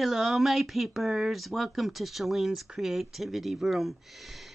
Hello, my peepers. Welcome to Shelleen's Creativity Room.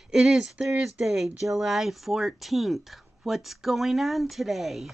It is Thursday, July 14th. What's going on today?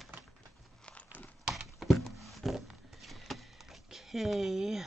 Okay.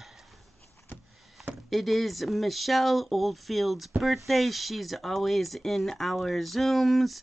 It is Michelle Oldfield's birthday. She's always in our Zooms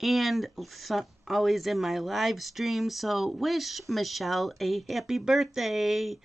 and always in my live stream. So, wish Michelle a happy birthday.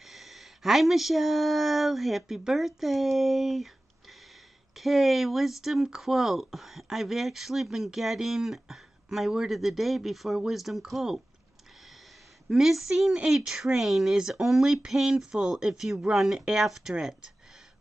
Hi, Michelle. Happy birthday. Okay, wisdom quote. I've actually been getting my word of the day before wisdom quote. Missing a train is only painful if you run after it.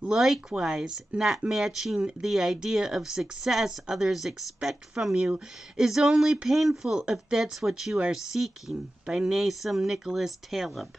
Likewise, not matching the idea of success others expect from you is only painful if that's what you are seeking. By Nassim Nicholas Taleb.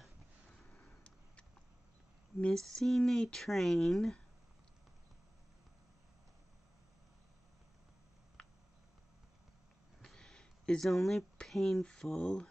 Missing a train. is only painful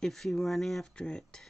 if you run after it.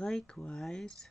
Likewise,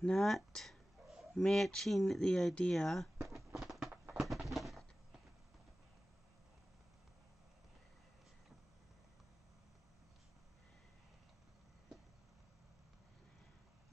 not matching the idea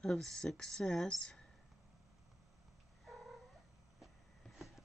of success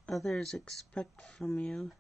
others expect from you.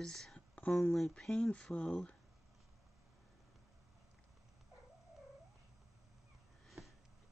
Is only painful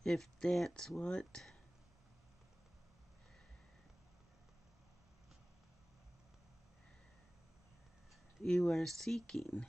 if that's what you are seeking.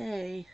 Okay.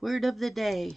Word of the day.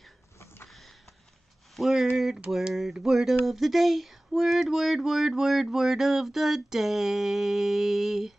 Word, word, word of the day. Word, word, word, word, word of the day.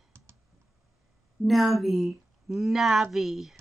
Navvy. Navvy.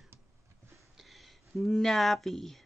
Navvy.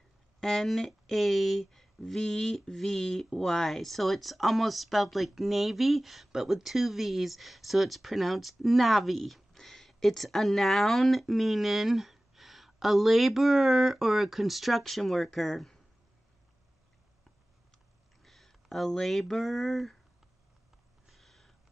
N A V V Y. So it's almost spelled like Navy, but with two V's. So it's pronounced Navvy. It's a noun meaning a laborer or a construction worker. A laborer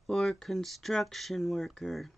or construction worker.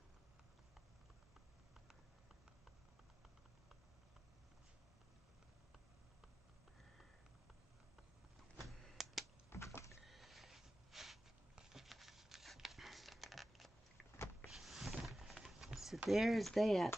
So there's that.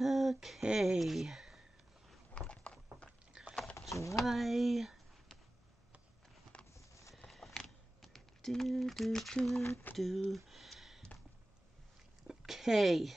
Okay. July. Do, do, do, do. Okay.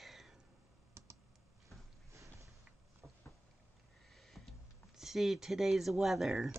Let's see today's weather.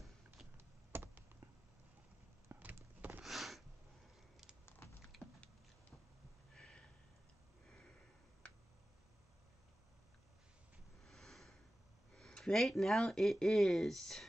Right now it is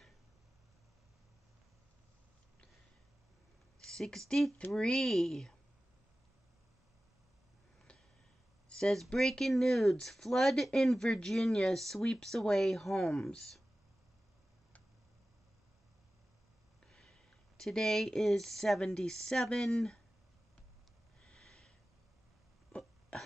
63. Says breaking news flood in Virginia sweeps away homes. Today is 77.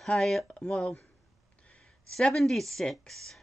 high, well, 76.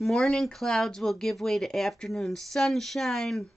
Morning clouds will give way to afternoon sunshine.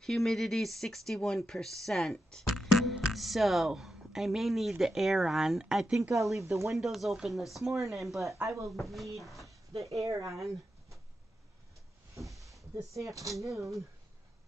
Humidity 61%. So, I may need the air on. I think I'll leave the windows open this morning, but I will need the air on this afternoon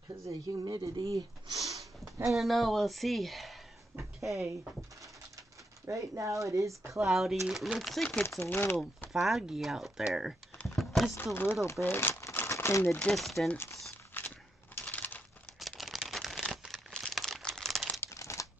because of humidity. I don't know, we'll see. Okay. Right now it is cloudy. It looks like it's a little foggy out there. Just a little bit in the distance.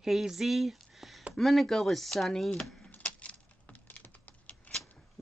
Hazy. I'm going to go with sunny.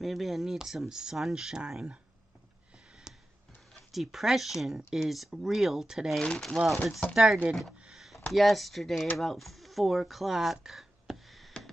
Maybe I need some sunshine. Depression is real today. Well, it started yesterday about 4 o'clock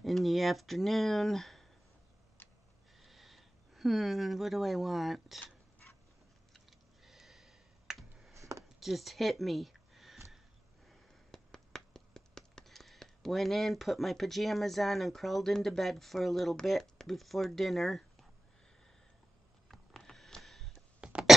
in the afternoon. Hmm, what do I want? Just hit me. Went in, put my pajamas on, and crawled into bed for a little bit before dinner.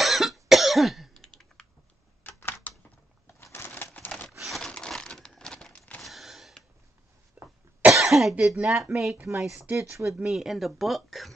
I did not make my stitch with me in the book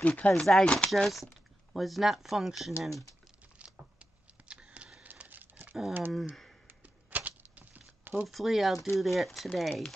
because I just was not functioning. Um, hopefully I'll do that today.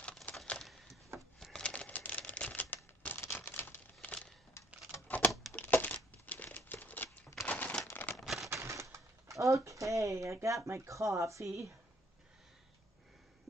Okay, I got my coffee.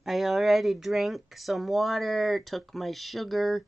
I already drank some water, took my sugar,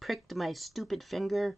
pricked my stupid finger.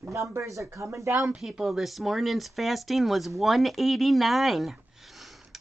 Numbers are coming down, people. This morning's fasting was 189.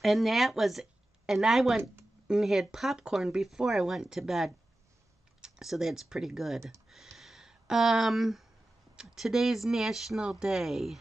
And that was, and I went and had popcorn before I went to bed. So that's pretty good. Um, today's National Day.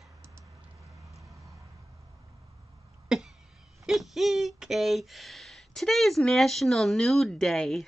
okay. Today is National Nude Day.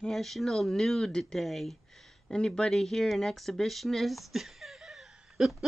National Nude Day. Anybody here an exhibitionist?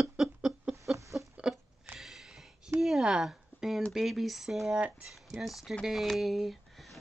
yeah, and babysat yesterday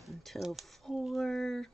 until 4.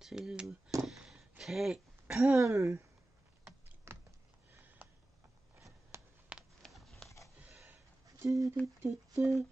two. Okay. do, do, do, do.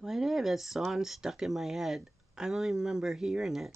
Why do I have a song stuck in my head? I don't even remember hearing it.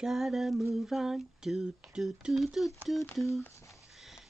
Gotta move on. Do, do, do, do, do, do.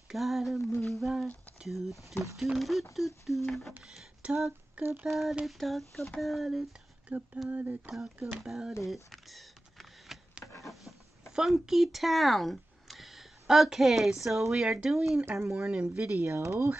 Gotta move on. Do, do, do, do, do, do. Talk about it, talk about it, talk about it, talk about it. Funky Town. Okay, so we are doing our morning video.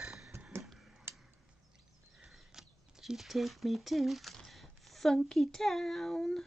You take me to Funky Town.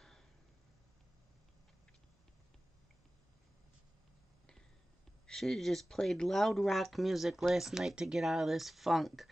Should have just played loud rock music last night to get out of this funk.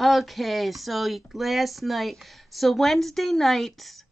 Okay, so last night, so Wednesday nights,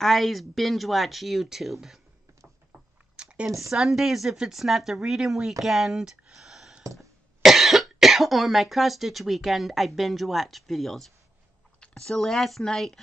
I binge watch YouTube. And Sundays, if it's not the reading weekend or my cross stitch weekend, I binge watch videos. So last night,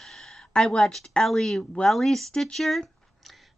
I watched Ellie Welly Stitcher,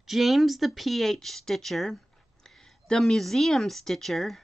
James the PH Stitcher, the Museum Stitcher,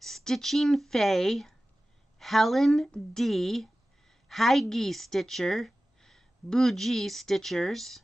Stitching Fay, Helen D. Heige Stitcher, Bougie Stitchers,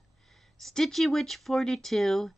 Stitchy Witch 42,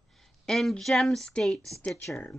and Gem State Stitcher.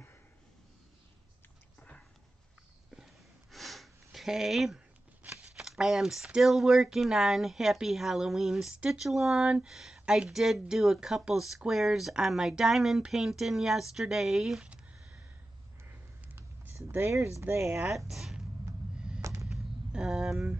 Okay. I am still working on Happy Halloween Stitch Along. I did do a couple squares on my diamond painting yesterday. So there's that. Um,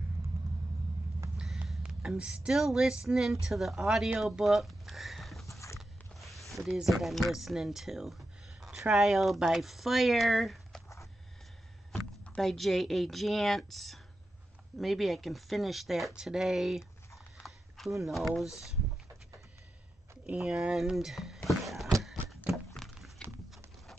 I'm still listening to the audiobook. What is it I'm listening to? Trial by Fire by J.A. Jance. Maybe I can finish that today. Who knows? And yeah.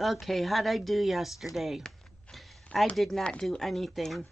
Okay, how'd I do yesterday? I did not do anything.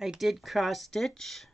I did cross stitch.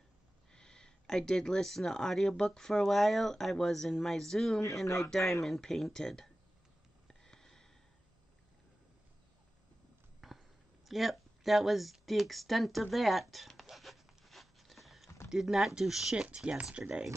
I did listen to audiobook for a while. I was in my Zoom and I diamond painted. Yep, that was the extent of that. Did not do shit yesterday.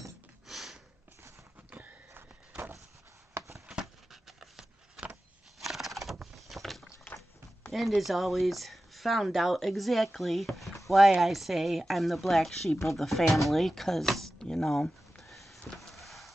And as always, found out exactly why I say I'm the black sheep of the family, because, you know,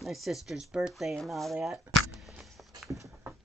my sister's birthday and all that.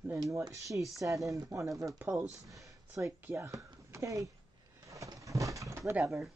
And what she said in one of her posts. It's like, yeah, okay, whatever.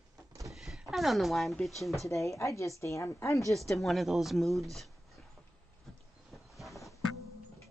I don't know why I'm bitching today. I just am. I'm just in one of those moods.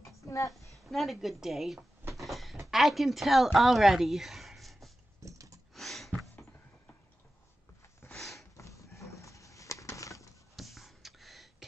It's not not a good day. I can tell already.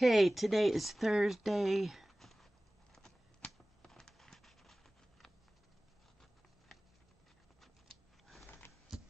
Okay, today is Thursday.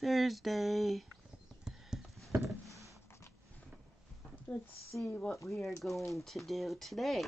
Thursday. Let's see what we are going to do today.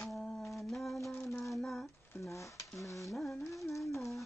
Uh, na na na na na na na na na.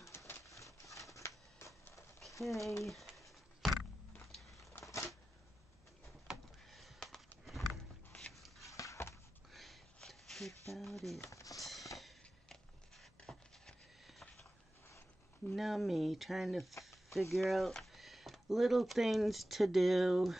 Okay. About it. Now me trying to figure out little things to do.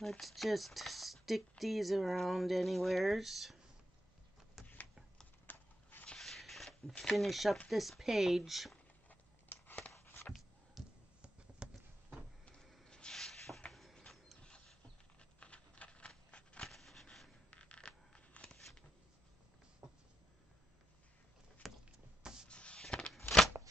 Let's just stick these around anywheres. Finish up this page.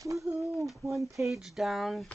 Woohoo! One page down.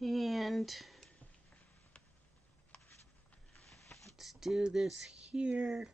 And let's do this here.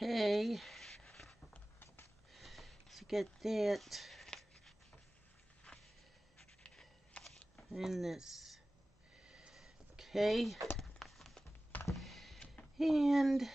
Okay. So get that in this. Okay. And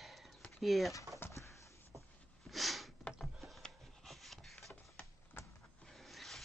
yep.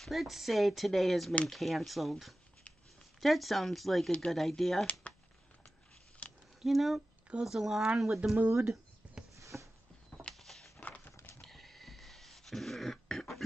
Let's say today has been canceled. That sounds like a good idea. You know, goes along with the mood.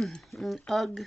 Mm, ugh.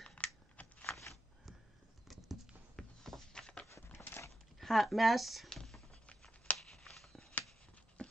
Hot mess.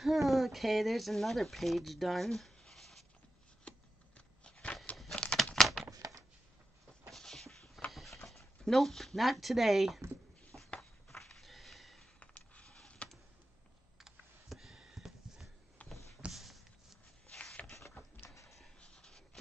okay, there's another page done. Nope, not today.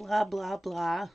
blah, blah, blah.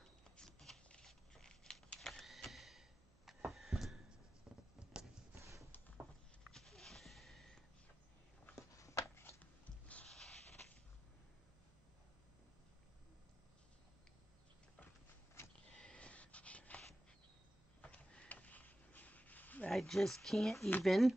I just can't even.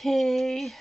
Okay.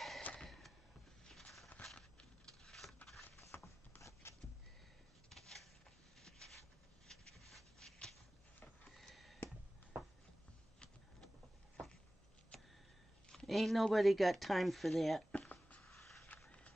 Ain't nobody got time for that.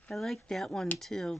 I like that one too.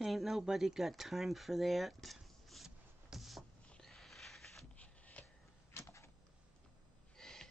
Ain't nobody got time for that.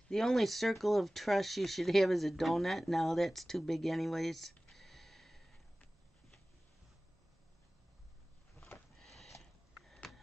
The only circle of trust you should have is a donut. No, that's too big anyways.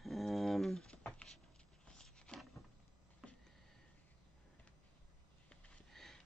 Um,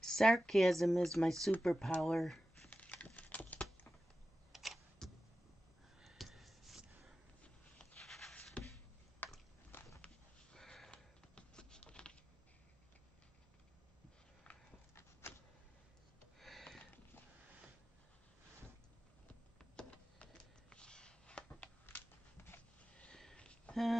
sarcasm is my superpower.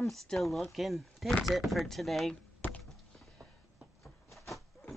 I'm still looking. That's it for today.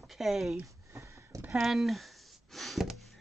Okay. Pen.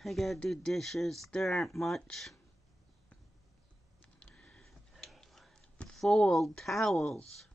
I gotta do dishes. There aren't much. Fold towels.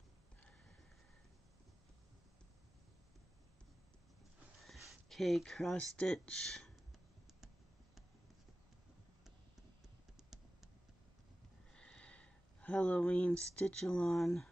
Okay, cross stitch. Halloween stitch along.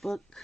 Book.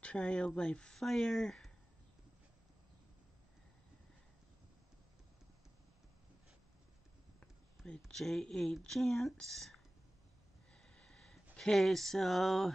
Trial by Fire. By J.A. Jance. Okay, so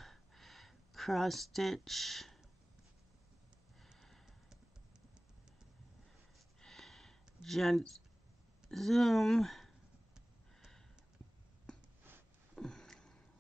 cross stitch. Jen Zoom.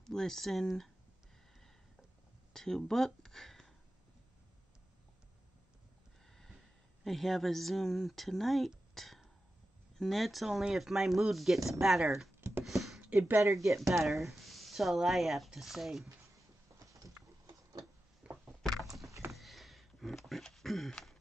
Listen to book. I have a Zoom tonight. And that's only if my mood gets better. It better get better. That's all I have to say.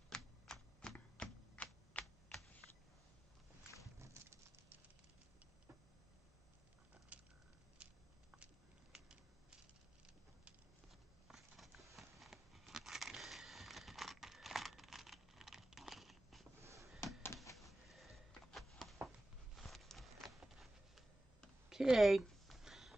Okay,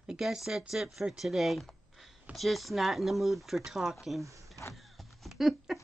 I guess that's it for today. Just not in the mood for talking.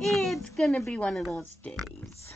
it's gonna be one of those days.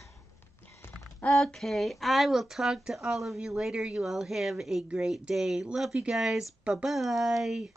Okay, I will talk to all of you later. You all have a great day. Love you guys. Bye bye.